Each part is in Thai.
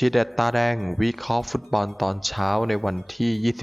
ทีเด็ดตาแดงวิเคราะห์ฟุตบอลตอนเช้าในวันที่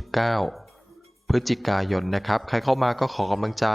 29 พฤศจิกายนนะครับ ใครเข้ามาก็ขอกำลังใจ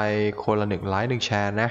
คนละหนึ่งไลค์หนึ่งแชร์นะ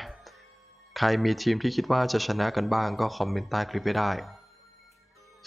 ใครมีทีมที่คิดว่าจะชนะกันบ้างก็คอมเมนต์ใต้คลิปไว้ได้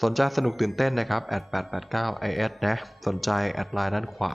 สนใจสนุกตื่นเต้นนะครับ889 is นะ สนใจแอดไลน์ด้านขวา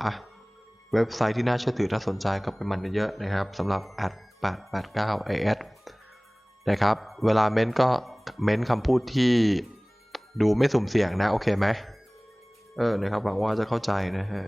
เว็บไซต์ที่น่าเชื่อถือถ้าสนใจก็ไปมันเยอะๆนะครับสำหรับ889 is นะครับ เวลาเม้นก็เม้นคำพูดที่ ดูไม่สุ่มเสี่ยงนะ โอเคไหมเออนะครับหวังว่าจะเข้าใจนะฮะ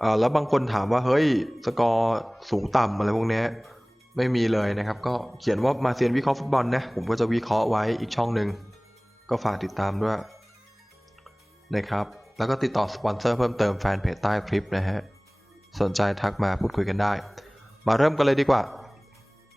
เออแล้วบางคนถามว่าเฮ้ยสกอร์สูงต่ำอะไรพวกนี้ไม่มีเลยนะครับ ก็เขียนว่ามาเซียนวิเคราะห์ฟุตบอลนะ ผมก็จะวิเคราะห์ไว้อีกช่องหนึ่งก็ฝากติดตามด้วยนะครับ แล้วก็ติดต่อสปอนเซอร์เพิ่มเติมแฟนเพจใต้คลิปนะฮะสนใจทักมาพูดคุยกันได้ มาเริ่มกันเลยดีกว่า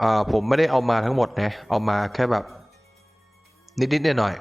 อ่าผมไม่ได้เอามาทั้งหมดนะเอามาแค่แบบ นิดๆหน่อย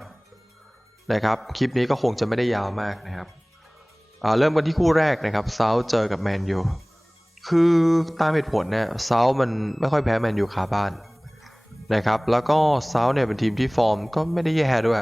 ๆนะครับ คลิปนี้ก็คงจะไม่ได้ยาวมากนะครับอ่าเริ่มกันที่คู่แรกนะครับเซาเจอกับแมนยูคือตามเหตุผลเนี่ยเซามันไม่ค่อยแพ้แมนยูคาบ้านนะครับ แล้วก็เซาเนี่ยเป็นทีมที่ฟอร์มก็ไม่ได้แย่ด้วย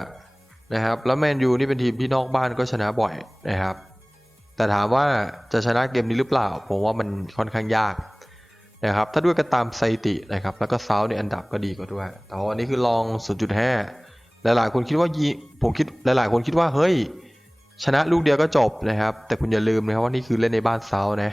นะครับ แล้วแมนยูนี่เป็นทีมที่นอกบ้านก็ชนะบ่อยนะครับ แต่ถามว่าจะชนะเกมนี้หรือเปล่า ผมว่ามันค่อนข้างยากนะครับ ถ้าด้วยกันตามสถิตินะครับ แล้วก็เซาในอันดับก็ดีกว่าด้วย แต่วันนี้คือลอง 0.5 หลายๆ คนคิดว่ายีผมคิดหลายๆ คนคิดว่าเฮ้ย ชนะลูกเดียวก็จบนะครับ แต่คุณอย่าลืมนะครับว่านี่คือเล่นในบ้านเซานะ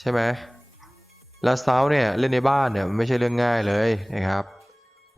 ใช่ไหมแล้วเซาเนี่ยเล่นในบ้านเนี่ยมันไม่ใช่เรื่องง่ายเลยนะครับ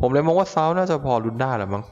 ผมเลยมองว่าเซาน่าจะพอรุนได้แหละมั้ง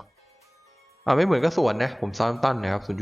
อ่าไม่เหมือนก็ส่วนนะผมเซาตันนะครับ0.5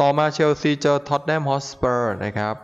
ต่อมาเชลซีเจอท็อตแนมฮอสเปอร์นะครับ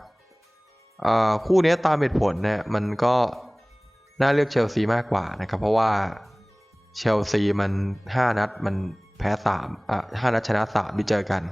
อ่าคู่นี้ตามเหตุผลเนี่ยมันก็น่าเลือกเชลซีมากกว่านะครับ เพราะว่า เชลซีมัน5นัดมันแพ้3อะ5นัดชนะ3ที่เจอกัน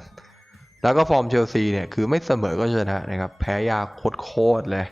แล้วก็ฟอร์มเชลซีเนี่ยคือไม่เสมอก็ชนะนะครับ แพ้ยากโคตรๆเลย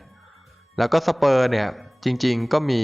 แล้วก็สเปอร์เนี่ยจริงๆ ก็มี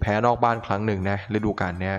แพ้นอกบ้านครั้งหนึ่งนะฤดูกาลเนี้ย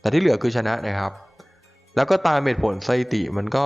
แต่ที่เหลือคือชนะนะครับ แล้วก็ตามเหตุผลสถิติมันก็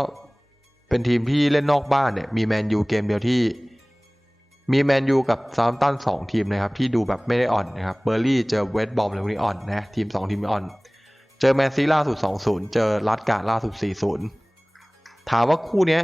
เป็นทีมที่เล่นนอกบ้านเนี่ยมีแมนยูเกมเดียวที่ มีแมนยูกับซาวตันสองทีมนะครับ ที่ดูแบบไม่ได้อ่อนนะครับเบอร์ลี่เจอเวสต์บอมอะไรพวกนี้อ่อนนะทีม2ทีมไม่อ่อน เจอแมนซีล่าสุด2-0เจอลัดการ์ล่าสุด4-0ถามว่าคู่เนี้ย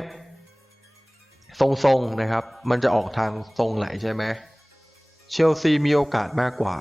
ทรงๆนะครับ มันจะออกทางทรงไหนใช่ไหมเชลซีมีโอกาสมากกว่า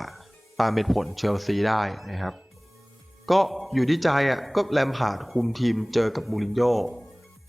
ตามเป็นผลเชลซีได้นะครับ ก็อยู่ที่ใจอะก็แลมพาร์ดคุมทีมเจอกับมูรินโญ่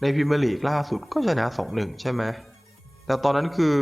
ในพรีเมียร์ลีกล่าสุดก็ชนะ 2-1 ใช่ไหม แต่ตอนนั้นคือ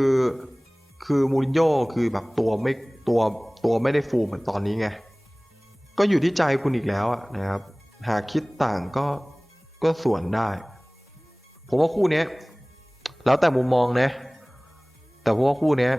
คือมูรินโญ่คือแบบตัวไม่ตัวตัวไม่ได้ฟูเหมือนตอนนี้ไง ก็อยู่ที่ใจคุณอีกแล้วนะครับ หากคิดต่างก็ก็ส่วนได้ ผมว่าคู่นี้แล้วแต่มุมมองนะ แต่ผมว่าคู่นี้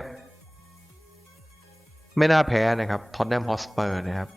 ไม่น่าแพ้นะครับท็อตแนมฮอสเปอร์นะครับ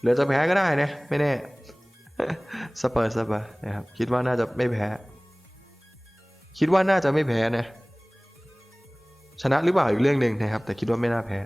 หรือจะแพ้ก็ได้นะ ไม่แน่สเปอร์สเปอร์นะครับ คิดว่าน่าจะไม่แพ้ คิดว่าน่าจะไม่แพ้นะ ชนะหรือเปล่าอีกเรื่องหนึ่งนะครับ แต่คิดว่าไม่น่าแพ้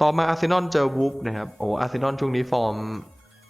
ต่อมาอาร์เซนอลเจอวูฟนะครับ โอ้อาร์เซนอลช่วงนี้ฟอร์ม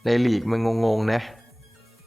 ในลีกมันงงๆนะ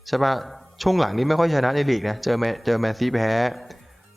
ใช่ปะช่วงหลังนี้ไม่ค่อยชนะในลีกนะเจอแมเจอแมนซีแพ้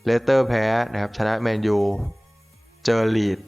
เลสเตอร์แพ้นะครับ ชนะแมนยูเจอลีด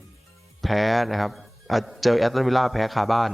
แพ้นะครับเจอแอตตันวิลล่าแพ้คาบ้าน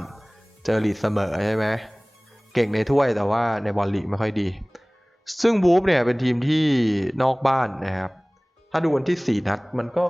เจอลีดเสมอใช่ไหมเก่งในถ้วยแต่ว่าในบอลลีกไม่ค่อยดี ซึ่งวูฟเนี่ยเป็นทีมที่นอกบ้านนะครับ ถ้าดูวันที่ 4 นัด มันก็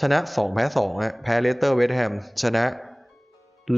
ชนะ 2 แพ้2อะแพ้เลสเตอร์เวสต์แฮมชนะ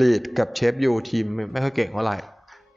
ลีดกับเชฟยูทีมไม่ค่อยเก่งเท่าไหร่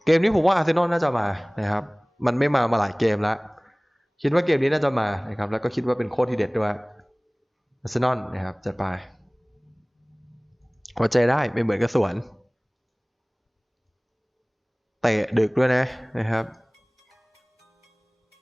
เกมนี้ผมว่าอาร์เซนอลน่าจะมานะครับ มันไม่มามาหลายเกมแล้วคิดว่าเกมนี้น่าจะมานะครับ แล้วก็คิดว่าเป็นโค้ชที่เด็ดด้วยอาร์เซนอลนะครับจะไปหัวใจได้ไม่เหมือนกับสวนเตะดึกด้วยนะนะครับ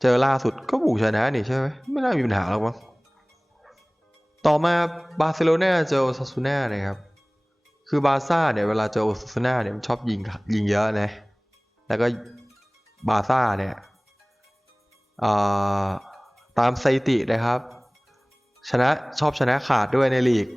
จอล่าสุดก็บุกชนะนี่ใช่ไหมไม่น่ามีปัญหาหรอกมั้งต่อมาบาร์เซโลนาเจอโอซาซูน่านะครับ คือบาร์ซ่าเนี่ยเวลาเจอโอซาซูน่าเนี่ยมันชอบยิงยิงเยอะนะแล้วก็บาร์ซ่าเนี่ยตามสถิตินะครับ ชนะชอบชนะขาดด้วยในลีก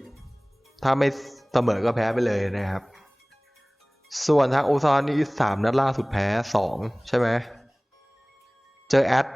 ถ้าไม่เสมอก็แพ้ไปเลยนะครับ ส่วนทางโอซานนี่สามนัดล่าสุดแพ้สองใช่ไหม เจอแอด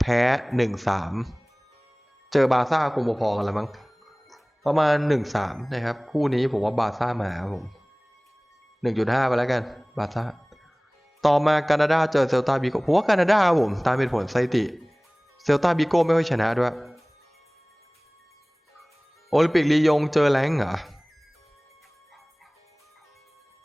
แพ้หนึ่งสามเจอบาซ่าคงพอๆกันแล้วมั้งประมาณหนึ่งสามนะครับ คู่นี้ผมว่าบาซ่ามาครับผมหนึ่งจุดห้าไปแล้วกัน บาซ่าต่อมาแคนาดาเจอเซลตาบิโกผมว่าแคนาดาครับผม ตามเป็นผลสถิติ เซลตาบิโกไม่ค่อยชนะด้วยโอลิมปิกลียงเจอแรงเหรอ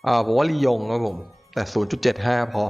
อ่าผมว่าลียงครับผม แต่ 0.75 พอ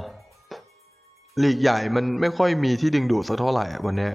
ลีกใหญ่มันไม่ค่อยมีที่ดึงดูดสักเท่าไหร่อะวันนี้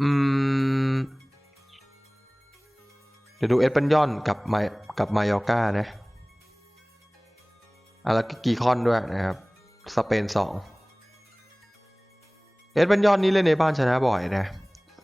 อืม เดี๋ยวดูเอสปันยอนกับไมกับมายอร์ก้านะอะแล้วก็กีคอนด้วยนะครับ สเปนสองเอสปันยอนนี่เล่นในบ้านชนะบ่อยนะ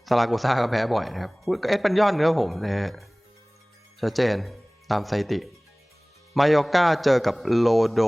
ซาราโกซาก็แพ้บ่อยนะครับเอสปันยอนครับผมนะฮะชัดเจนตามสถิติมายอร์ก้าเจอกับโลโด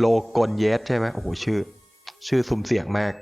โลกนเยสใช่ไหมโอ้โหชื่อ ชื่อสุ่มเสี่ยงมาก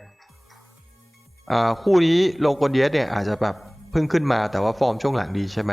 อ่าคู่นี้โลกนเยสเนี่ยอาจจะแบบเพิ่งขึ้นมาแต่ว่าฟอร์มช่วงหลังดีใช่ไหม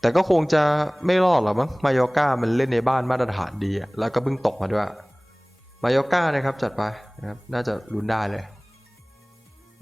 แต่ก็คงจะไม่รอดหรอกมั้งมายอก้ามันเล่นในบ้านมาตรฐานดี แล้วก็เพิ่งตกมาด้วยมายอก้านะครับจัดไปนะครับน่าจะลุ้นได้เลย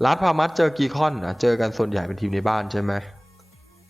ลัดพามัสเจอกีคอนอะเจอกันส่วนใหญ่เป็นทีมในบ้านใช่ไหม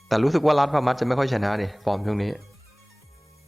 แต่รู้สึกว่าลัดพามัสจะไม่ค่อยชนะนี่ฟอร์มช่วงนี้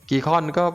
กีคอนก็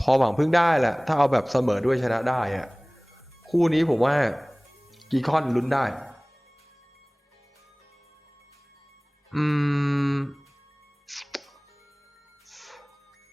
พอหวังพึ่งได้แหละ ถ้าเอาแบบเสมอด้วยชนะได้อะคู่นี้ผมว่ากีคอนลุ้นได้ อืม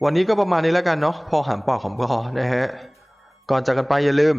วันนี้ก็ประมาณนี้แล้วกันเนาะพอหามปากของพอนะฮะ ก่อนจากกันไปอย่าลืม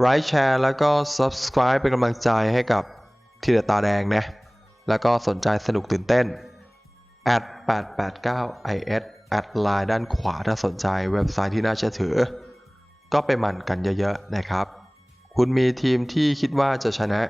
ไลค์แชร์แล้วก็ subscribe เป็นกำลังใจให้กับทีเดตาแดงนะ แล้วก็สนใจสนุกตื่นเต้น at 889 is แอดไลน์ด้านขวาถ้าสนใจเว็บไซต์ที่น่าเชื่อถือ ก็ไปมันกันเยอะๆนะครับ คุณมีทีมที่คิดว่าจะชนะ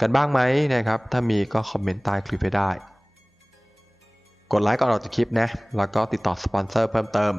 กันบ้างไหมนะครับ ถ้ามีก็คอมเมนต์ใต้คลิปให้ได้ กดไลค์ก่อนออกจากคลิปนะ แล้วก็ติดต่อสปอนเซอร์เพิ่มเติม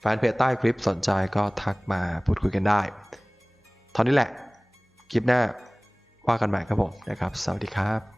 แฟนเพจใต้คลิปสนใจก็ทักมาพูดคุยกันได้เท่านี้แหละ คลิปหน้าว่ากันใหม่ครับผมนะครับ สวัสดีครับ